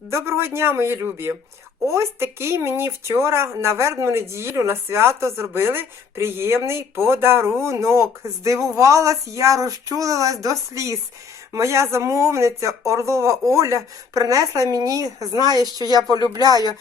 Доброго дня, мої любі! Ось такий мені вчора на вербну неділю на свято зробили приємний подарунок. Здивувалась я, розчулилась до сліз. Моя замовниця Орлова Оля принесла мені, знає, що я полюбляю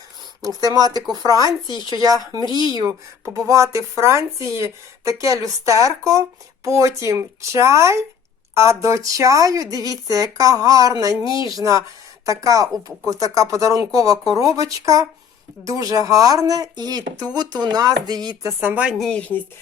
тематику Франції, що я мрію побувати в Франції таке люстерко, потім чай. А до чаю, дивіться, яка гарна, ніжна така, така подарункова коробочка. Дуже гарна. І тут у нас, дивіться, сама ніжність.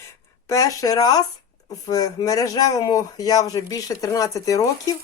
Перший раз в мережевому я вже більше 13 років,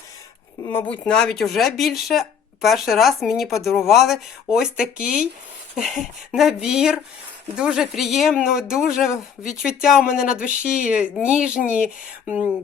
мабуть, навіть вже більше. Перший раз мені подарували ось такий набір. Дуже приємно, дуже відчуття у мене на душі ніжні.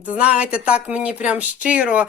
Знаєте, так мені прям щиро,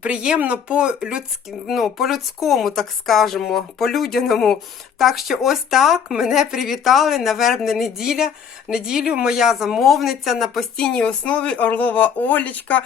приємно по-людськи, ну, по-людському, так скажемо, по-людяному. Так що ось так мене привітали на вербне неділя. Неділю моя замовниця на постійній основі Орлова Олічка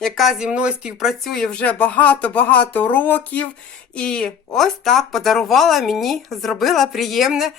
яка зі мною співпрацює вже багато-багато років. І ось так подарувала мені, зробила приємне.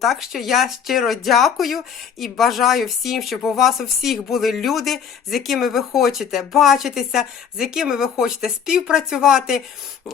Так що я щиро дякую і бажаю всім, щоб у вас у всіх були люди, з якими ви хочете бачитися, з якими ви хочете співпрацювати,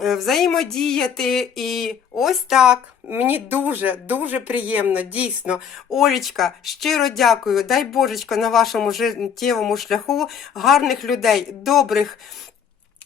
е, взаємодіяти. І ось так. Мені дуже, дуже приємно, дійсно. Олічка, щиро дякую. Дай Божечко на вашому життєвому шляху гарних людей, добрих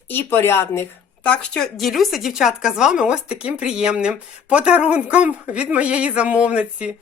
і порядних. Так що ділюся, дівчатка, з вами ось таким приємним подарунком від моєї замовниці.